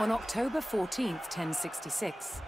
On October 14th, 1066,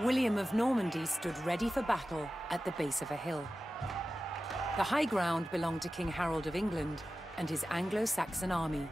William of Normandy stood ready for battle at the base of a hill. The high ground belonged to King Harold of England and his Anglo-Saxon army.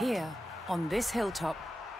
Here, on this hilltop,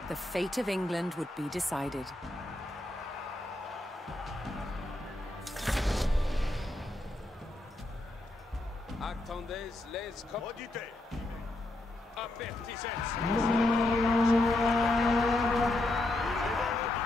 the fate of England would be decided. Attendez les.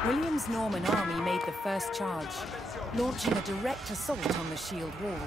William's Norman army made the first charge, launching a direct assault on the shield wall.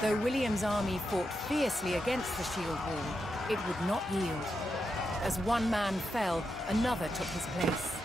Though William's army fought fiercely against the shield wall, it would not yield. As one man fell, another took his place.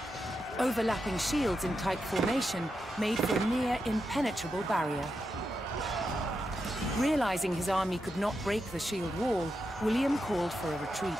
Overlapping shields in tight formation made for a near impenetrable barrier. Realizing his army could not break the shield wall, William called for a retreat.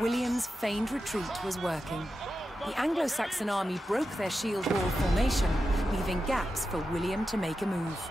William's feigned retreat was working. The Anglo-Saxon army broke their shield wall formation, leaving gaps for William to make a move.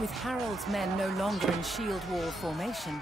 With Harold's men no longer in shield wall formation,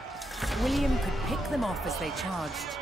William could pick them off as they charged.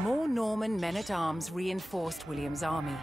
More Norman men-at-arms reinforced William's army.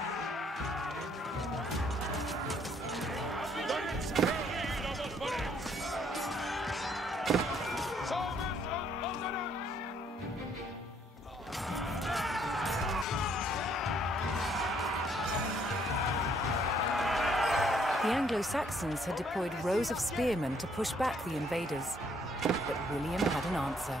Anglo-Saxons had deployed rows of spearmen to push back the invaders. But William had an answer.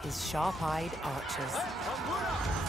His sharp-eyed archers.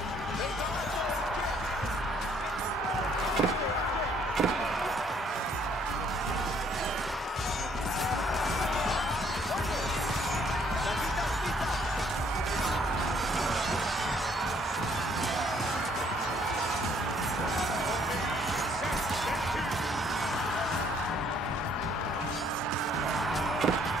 Wow.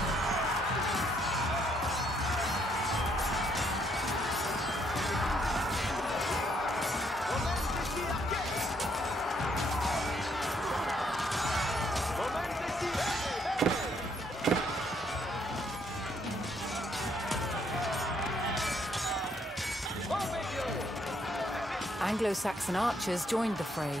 Anglo-Saxon archers joined the fray,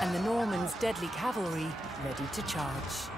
and the Normans' deadly cavalry ready to charge.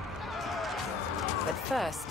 But first,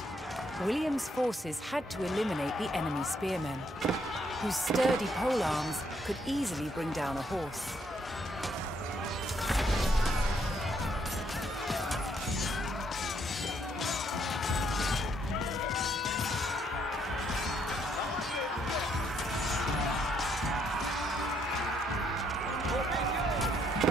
William's forces had to eliminate the enemy spearmen, whose sturdy polearms could easily bring down a horse.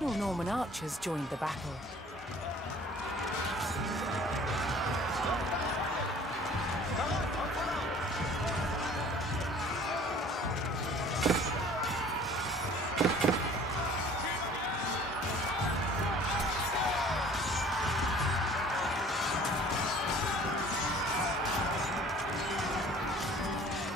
Additional Norman archers joined the battle.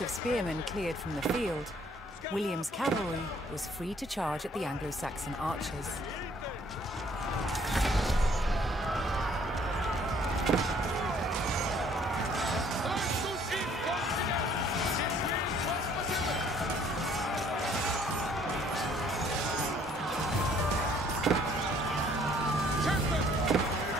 Of spearmen cleared from the field, William's cavalry was free to charge at the Anglo-Saxon archers.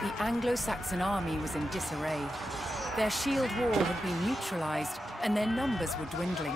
The Anglo-Saxon army was in disarray. Their shield wall had been neutralized, and their numbers were dwindling.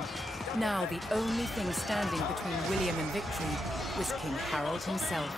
Now the only thing standing between William and victory was King Harold himself.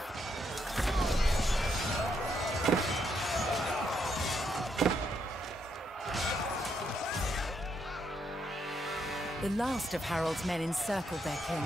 The last of Harold's men encircled their king,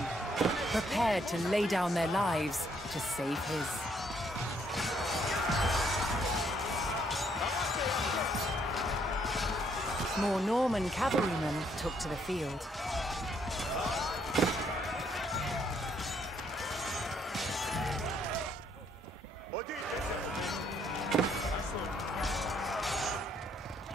prepared to lay down their lives to save his. More Norman cavalrymen took to the field.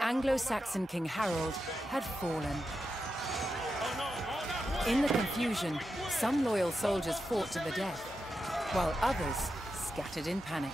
Anglo-Saxon King Harold had fallen. In the confusion, some loyal soldiers fought to the death, while others scattered in panic.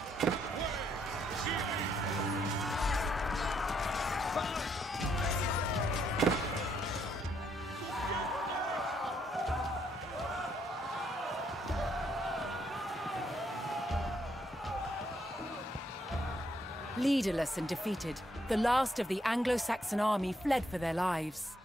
Leaderless and defeated, the last of the Anglo-Saxon army fled for their lives.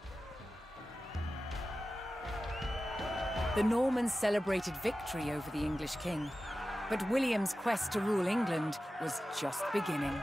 The Normans celebrated victory over the English king, but William's quest to rule England was just beginning.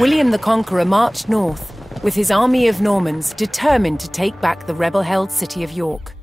William the Conqueror marched north, with his army of Normans determined to take back the rebel-held city of York.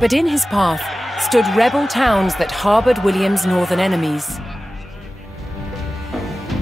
But in his path stood rebel towns that harboured William's northern enemies.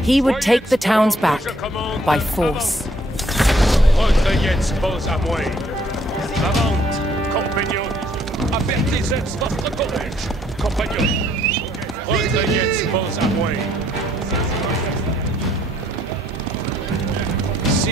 He would take the towns back by force.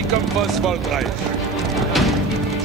Comme boss Volgrave.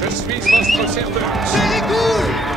Je suis votre serveur. C'est les couilles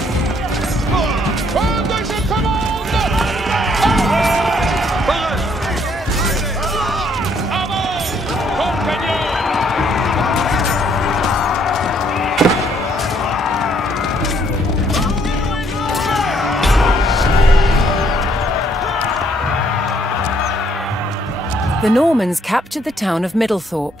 The Normans captured the town of Middlethorpe,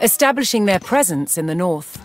establishing their presence in the north.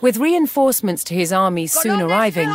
With reinforcements to his army soon arriving,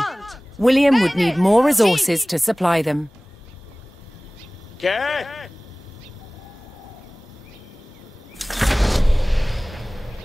William would need more resources to supply them. ¿Qué?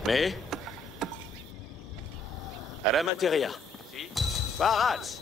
Mais À la materia. Barats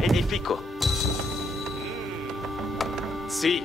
e mm. Sì.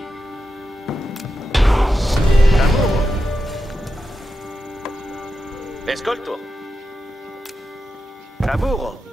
Da nuovo. Ascolto. Lavoro.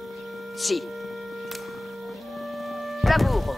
Sì. Lavoro.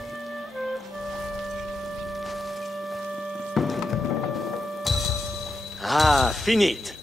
Ah, finito.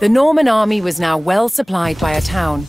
The Norman army was now well supplied by a town,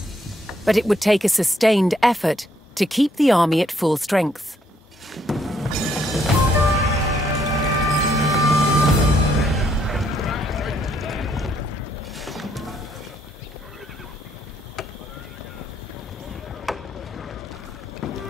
but it would take a sustained effort to keep the army at full strength.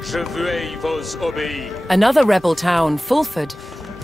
Je veux vos obéir. Another rebel town, Fulford,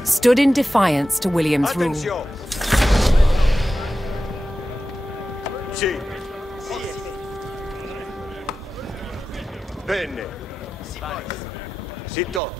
stood in defiance to William's rule. Sì. Bene. Sito.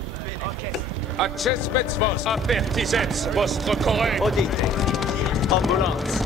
Accespets vos apertisets vostre correct. Odite. Ambulance.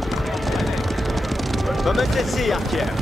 Momentetsi, archière.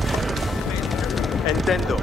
Entendo.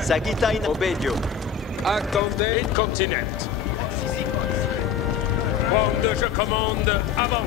Sagita in obedio. Attendez continent. Quando je commande, avant.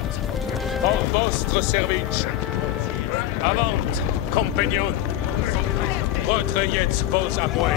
Por vostre service. Avant, compagnon. Votre vos à moi.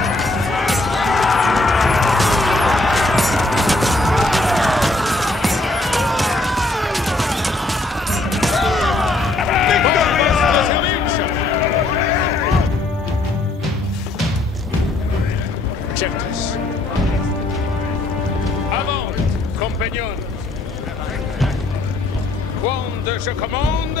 Je commande,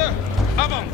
avant.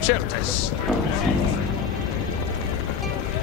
Certes.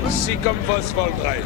Si comme vos voldrez.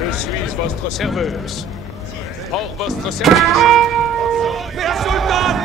Je suis votre serveuse. Hors votre service. Per sultan!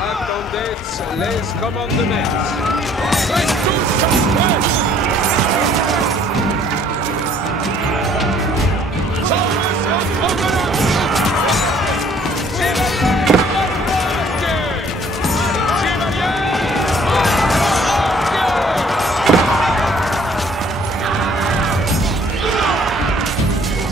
Attendez les commandements.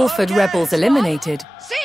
With the Fulford rebels eliminated,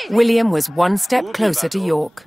William was one step closer to York.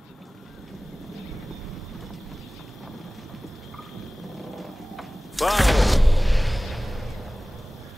Bravo.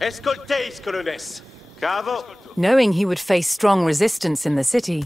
Colones. Cavo. Knowing he would face strong resistance in the city,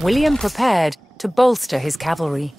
William prepared to bolster his cavalry.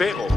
Spero.